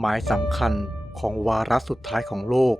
หมายสำคัญของวาระสุดท้ายของโลก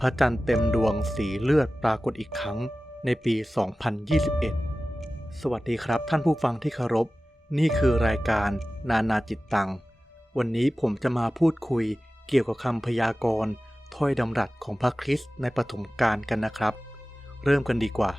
พระจันทร์เต็มดวงสีเลือดปรากฏอีกครั้งในปี 2021 สวัสดีครับท่านผู้ฟังที่เคารพ นี่คือรายการนานาจิตตัง วันนี้ผมจะมาพูดคุยเกี่ยวกับคำพยากรณ์ถ้อยดำรัสของพระคริสต์ในปฐมกาลกันนะครับ เริ่มกันดีกว่า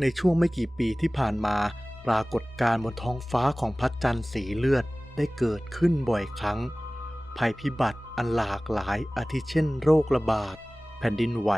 ในช่วงไม่กี่ปีที่ผ่านมาปรากฏการบนท้องฟ้าของพระจันทร์สีเลือดได้เกิดขึ้นบ่อยครั้ง ภัยพิบัติอันหลากหลายอาทิเช่นโรคระบาด แผ่นดินไหว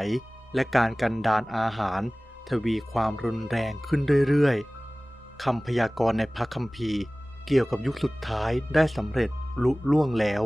และการกันดานอาหาร ทวีความรุนแรงขึ้นเรื่อยๆคำพยากรณ์ในพระคัมภีร์ เกี่ยวกับยุคสุดท้ายได้สำเร็จลุล่วงแล้ว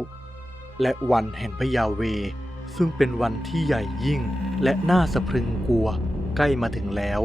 และวันแห่งพยาเว ซึ่งเป็นวันที่ใหญ่ยิ่ง และน่าสะพรึงกลัวใกล้มาถึงแล้ว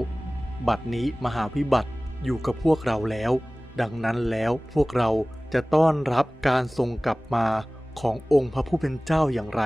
บัดนี้มหาวิบัติอยู่กับพวกเราแล้ว ดังนั้นแล้วพวกเราจะต้อนรับการทรงกลับมา ขององค์พระผู้เป็นเจ้าอย่างไร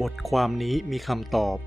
บทความนี้มีคำตอบ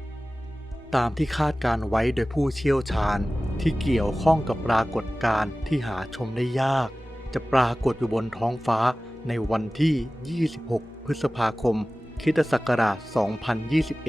ตามที่คาดการไว้โดยผู้เชี่ยวชาญที่เกี่ยวข้องกับปรากฏการณ์ที่หาชมได้ยาก จะปรากฏอยู่บนท้องฟ้าในวันที่ 26 พฤษภาคมคิตศักราช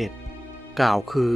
2021 กล่าวคือ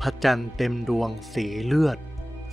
พระจันทร์เต็มดวงสีเลือด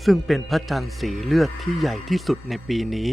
ซึ่งเป็นพระจันทร์สีเลือดที่ใหญ่ที่สุดในปีนี้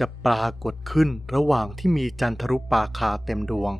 จะปรากฏขึ้นระหว่างที่มีจันทรุปราคาเต็มดวง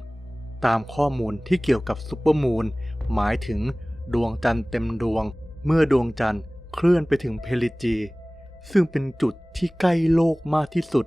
ตามข้อมูลที่เกี่ยวกับซุปเปอร์มูนหมายถึงดวงจันทร์เต็มดวง เมื่อดวงจันทร์เคลื่อนไปถึงเพลิจี ซึ่งเป็นจุดที่ใกล้โลกมากที่สุด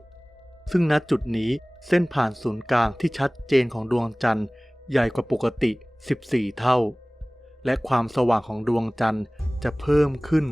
ซึ่งณจุดนี้เส้นผ่านศูนย์กลางที่ชัดเจนของดวงจันทร์ใหญ่กว่าปกติ 14 เท่า และความสว่างของดวงจันทร์จะเพิ่มขึ้น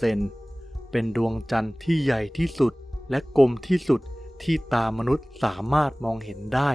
30%เป็นดวงจันทร์ที่ใหญ่ที่สุด และกลมที่สุดที่ตามนุษย์สามารถมองเห็นได้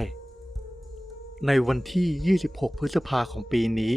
ในวันที่ 26 พฤษภาของปีนี้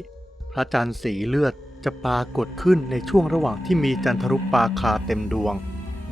พระจันทร์สีเลือดจะปรากฏขึ้นในช่วงระหว่างที่มีจันทรุปราคาเต็มดวง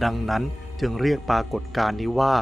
ดังนั้นจึงเรียกปรากฏการณ์นี้ว่า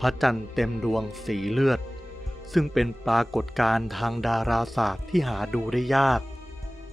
พระจันทร์เต็มดวงสีเลือด ซึ่งเป็นปรากฏการณ์ทางดาราศาสตร์ที่หาดูได้ยาก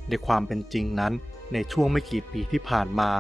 ในความเป็นจริงนั้น ในช่วงไม่กี่ปีที่ผ่านมา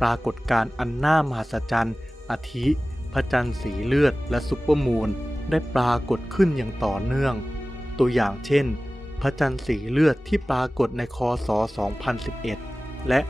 ปรากฏการณ์อันน่ามหัศจรรย์ อาทิ พระจันทร์สีเลือดและซุปเปอร์มูนได้ปรากฏขึ้นอย่างต่อเนื่อง ตัวอย่างเช่น พระจันทร์สีเลือดที่ปรากฏในคศ 2011 และ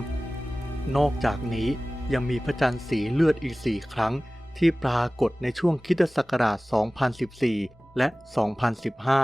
2013 นอกจากนี้ยังมีพระจันทร์สีเลือดอีก 4 ครั้ง ที่ปรากฏในช่วงคริสตศักราช 2014 และ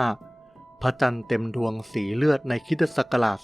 2015 พระจันทร์เต็มดวงสีเลือดในคริสตศักราช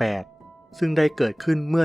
2018 ซึ่งได้เกิดขึ้นเมื่อ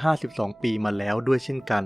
152 ปีมาแล้วด้วยเช่นกัน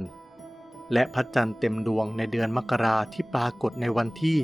และพระจันทร์เต็มดวงในเดือนมกราที่ปรากฏในวันที่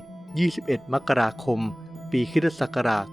21 มกราคม ปีคริสตศักราช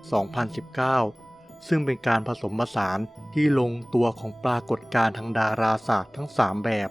2019 ซึ่งเป็นการผสมผสานที่ลงตัวของปรากฏการณ์ทางดาราศาสตร์ทั้ง 3 แบบ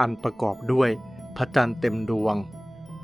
อันประกอบด้วย พระจันทร์เต็มดวง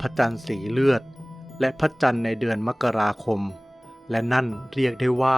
พระจันทร์สีเลือด และพระจันทร์ในเดือนมกราคม และนั่นเรียกได้ว่า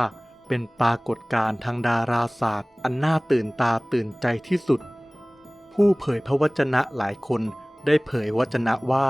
เป็นปรากฏการณ์ทางดาราศาสตร์ อันน่าตื่นตาตื่นใจที่สุด ผู้เผยพระวจนะหลายคนได้เผยวจนะว่า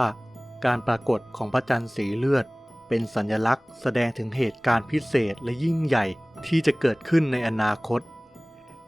การปรากฏของพระจันทร์สีเลือด เป็นสัญลักษณ์แสดงถึงเหตุการณ์พิเศษและยิ่งใหญ่ที่จะเกิดขึ้นในอนาคต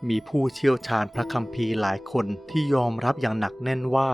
มีผู้เชี่ยวชาญพระคัมภีร์หลายคนที่ยอมรับอย่างหนักแน่นว่า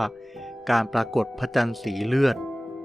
การปรากฏพระจันทร์สีเลือด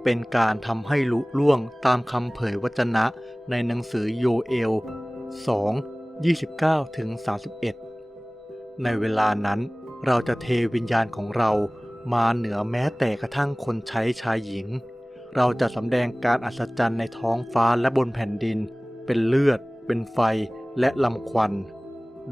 เป็นการทำให้ลุล่วงตามคำเผยวจนะในหนังสือโยเอล 2 29ถึง31 ในเวลานั้น เราจะเทวิญญาณของเรามาเหนือแม้แต่กระทั่งคนใช้ชายหญิง เราจะสำแดงการอัศจรรย์ในท้องฟ้าและบนแผ่นดิน เป็นเลือด เป็นไฟและลำควัน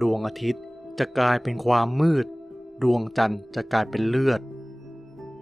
ดวงอาทิตย์จะกลายเป็นความมืด ดวงจันทร์จะกลายเป็นเลือด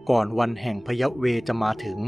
ก่อนวันแห่งพยเวจะมาถึง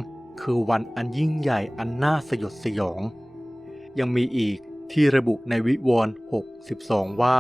คือวันอันยิ่งใหญ่อันน่าสยดสยอง ยังมีอีก ที่ระบุในวิวรณ์6 12 ว่า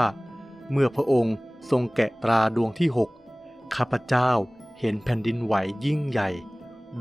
เมื่อพระองค์ทรงแกะตราดวงที่ 6 ข้าพเจ้าเห็นแผ่นดินไหวยิ่งใหญ่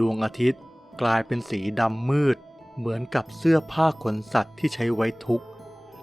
ดวงอาทิตย์กลายเป็นสีดำมืด เหมือนกับเสื้อผ้าขนสัตว์ที่ใช้ไว้ทุกข์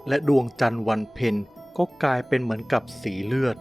และดวงจันทร์วันเพ็ญก็กลายเป็นเหมือนกับสีเลือด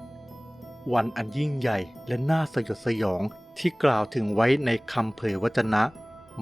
วันอันยิ่งใหญ่และน่าสยดสยองที่กล่าวถึงไว้ในคำเผยวจนะ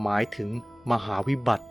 หมายถึงมหาวิบัติ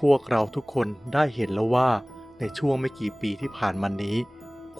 พวกเราทุกคนได้เห็นแล้วว่า ในช่วงไม่กี่ปีที่ผ่านมานี้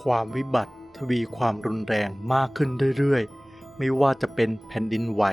ความวิบัติทวีความรุนแรงมากขึ้นเรื่อยๆ ไม่ว่าจะเป็นแผ่นดินไหว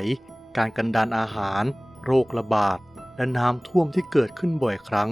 การกันดานอาหาร โรคระบาด และน้ำท่วมที่เกิดขึ้นบ่อยครั้ง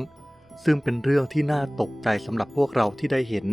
ซึ่งเป็นเรื่องที่น่าตกใจสำหรับพวกเราที่ได้เห็น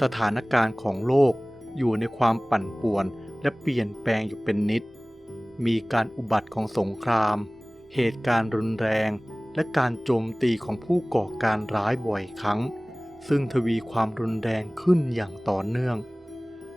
สถานการณ์ของโลกอยู่ในความปั่นป่วน และเปลี่ยนแปลงอยู่เป็นนิด มีการอุบัติของสงคราม เหตุการณ์รุนแรง และการโจมตีของผู้ก่อการร้ายบ่อยครั้ง ซึ่งทวีความรุนแรงขึ้นอย่างต่อเนื่อง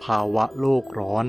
ภาวะโลกร้อน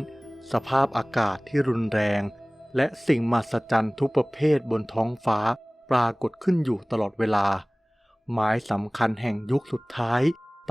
สภาพอากาศที่รุนแรง และสิ่งมหัศจรรย์ทุกประเภทบนท้องฟ้าปรากฏขึ้นอยู่ตลอดเวลา หมายสำคัญแห่งยุคสุดท้าย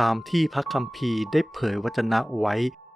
ตามที่พระคัมภีร์ได้เผยวจนะไว้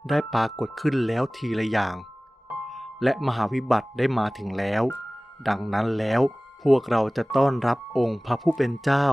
ได้ปรากฏขึ้นแล้วทีละอย่าง และมหาวิบัติได้มาถึงแล้ว ดังนั้นแล้ว พวกเราจะต้อนรับองค์พระผู้เป็นเจ้า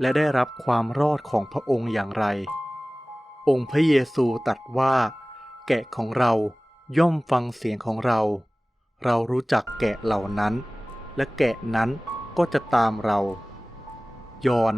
และได้รับความรอดของพระองค์อย่างไร องค์พระเยซูตรัสว่า แกะของเราย่อมฟังเสียงของเรา เรารู้จักแกะเหล่านั้น และแกะนั้นก็จะตามเรา ยอห์น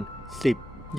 10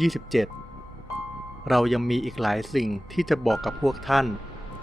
27 เรายังมีอีกหลายสิ่งที่จะบอกกับพวกท่าน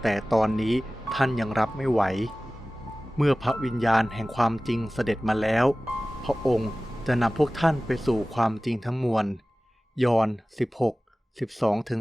แต่ตอนนี้ท่านยังรับไม่ไหว เมื่อพระวิญญาณแห่งความจริงเสด็จมาแล้ว ระองค์จะนำพวกท่านไปสู่ความจริงทั้งมวล ยอห์น16 12ถึง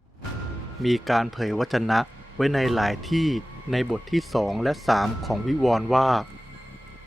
13 มีการเผยวจนะไว้ในหลายที่ในบทที่สองและสามของวิวรณ์ว่า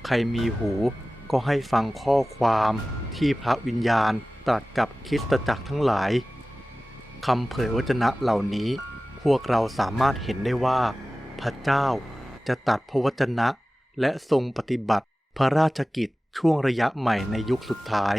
ใครมีหูก็ให้ฟังข้อความที่พระวิญญาณตรัสกับคริสตจักรทั้งหลายคำเผยวจนะเหล่านี้ พวกเราสามารถเห็นได้ว่า พระเจ้าจะตัดพระวจนะและทรงปฏิบัติพระราชกิจ ช่วงระยะใหม่ในยุคสุดท้าย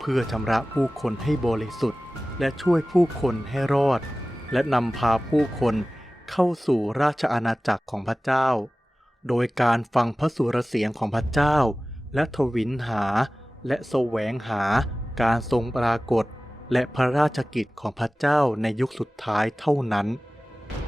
เพื่อชำระผู้คนให้บริสุทธิ์ และช่วยผู้คนให้รอด และนำพาผู้คนเข้าสู่ราชอาณาจักรของพระเจ้า โดยการฟังพระสุรเสียงของพระเจ้า และทวินหาและแสวงหาการทรงปรากฏ และพระราชกิจของพระเจ้าในยุคสุดท้ายเท่านั้น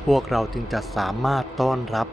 พวกเราจึงจะสามารถต้อนรับ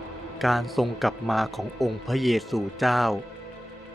การทรงกลับมาขององค์พระเยซูเจ้า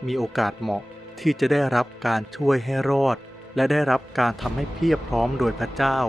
มีโอกาสเหมาะที่จะได้รับการช่วยให้รอด และได้รับการทำให้เพียบพร้อมโดยพระเจ้า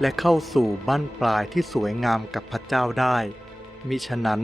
และเข้าสู่บั้นปลายที่สวยงามกับพระเจ้าได้ มิฉะนั้น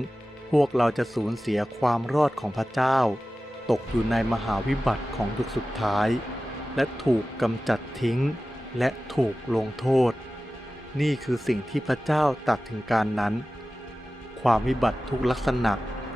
พวกเราจะสูญเสียความรอดของพระเจ้า ตกอยู่ในมหาวิบัติของยุคสุดท้าย และถูกกำจัดทิ้ง และถูกลงโทษ นี่คือสิ่งที่พระเจ้าตัดถึงการนั้น ความวิบัติทุกลักษณะ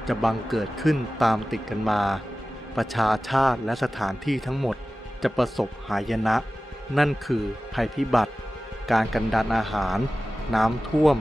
จะบังเกิดขึ้นตามติดกันมา ประชาชาติและสถานที่ทั้งหมดจะประสบหายนะ นั่นคือภัยพิบัติ การกันดานอาหาร น้ำท่วม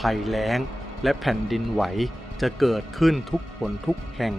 ภัยแล้ง และแผ่นดินไหวจะเกิดขึ้นทุกผลทุกแห่ง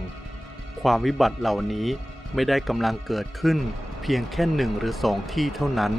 ความวิบัติเหล่านี้ไม่ได้กำลังเกิดขึ้นเพียงแค่หนึ่งหรือสองที่เท่านั้น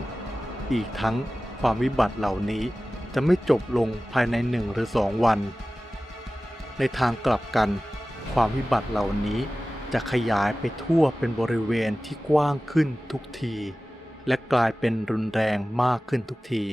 อีกทั้งความวิบัติเหล่านี้จะไม่จบลงภายในหนึ่งหรือสองวัน ในทางกลับกัน ความวิบัติเหล่านี้ จะขยายไปทั่วเป็นบริเวณที่กว้างขึ้นทุกที และกลายเป็นรุนแรงมากขึ้นทุกที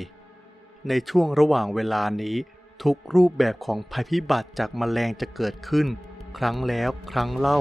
ในช่วงระหว่างเวลานี้ทุกรูปแบบของภัยพิบัติจากแมลงจะเกิดขึ้น ครั้งแล้วครั้งเล่า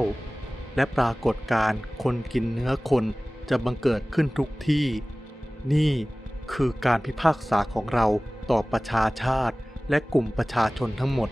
และปรากฏการคนกินเนื้อคนจะบังเกิดขึ้นทุกที่ นี่คือการพิพากษาของเราต่อประชาชาติและกลุ่มประชาชนทั้งหมด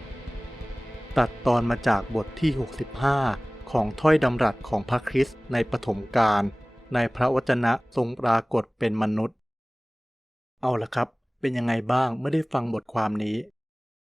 ตัดตอนมาจากบทที่ 65 ของถ้อยดำรัสของพระคริสต์ในปฐมกาลในพระวจนะทรงปรากฏเป็นมนุษย์ เอาละครับ เป็นยังไงบ้างเมื่อได้ฟังบทความนี้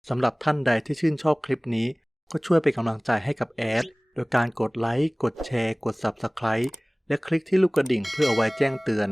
สำหรับท่านใดที่ชื่นชอบคลิปนี้ ก็ช่วยเป็นกำลังใจให้กับแอด โดยการกดไลค์ กดแชร์ กด Subscribe และคลิกที่ลูกกระดิ่งเพื่อเอาไว้แจ้งเตือน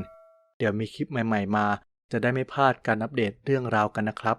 เดี๋ยวมีคลิปใหม่ๆ มา จะได้ไม่พลาดการอัปเดตเรื่องราวกันนะครับ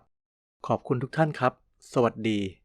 ขอบคุณทุกท่านครับ สวัสดี